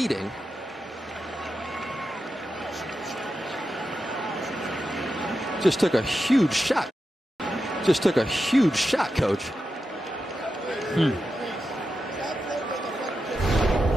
leading. Just took a huge shot. Just took a huge shot, coach. Hmm.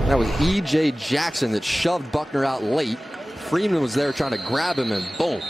That was E.J. Jackson that shoved Buchner out late. Freeman was there trying to grab him, and boom.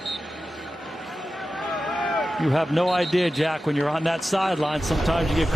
You have no idea, Jac, when you're on that sideline. Sometimes you get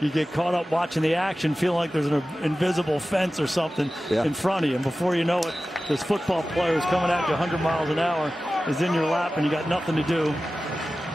you get caught up watching the action, feeling like there's an invisible fence or something Yeah. in front of you. And before you know it, this football player is coming at you 100 miles an hour, is in your lap, and you got nothing to do.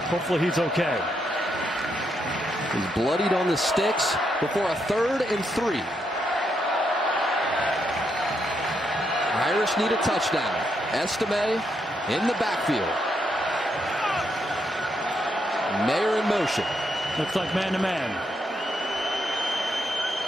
Hopefully he's okay. He's bloodied on the sticks before a third and three. Irish need a touchdown. Estime in the backfield. Mayer in motion. Looks like man to man.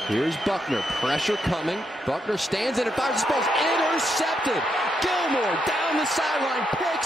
Here's Buchner. Pressure coming. Buchner stands in and fires his balls. Intercepted. Gilmore down the sideline. Pick.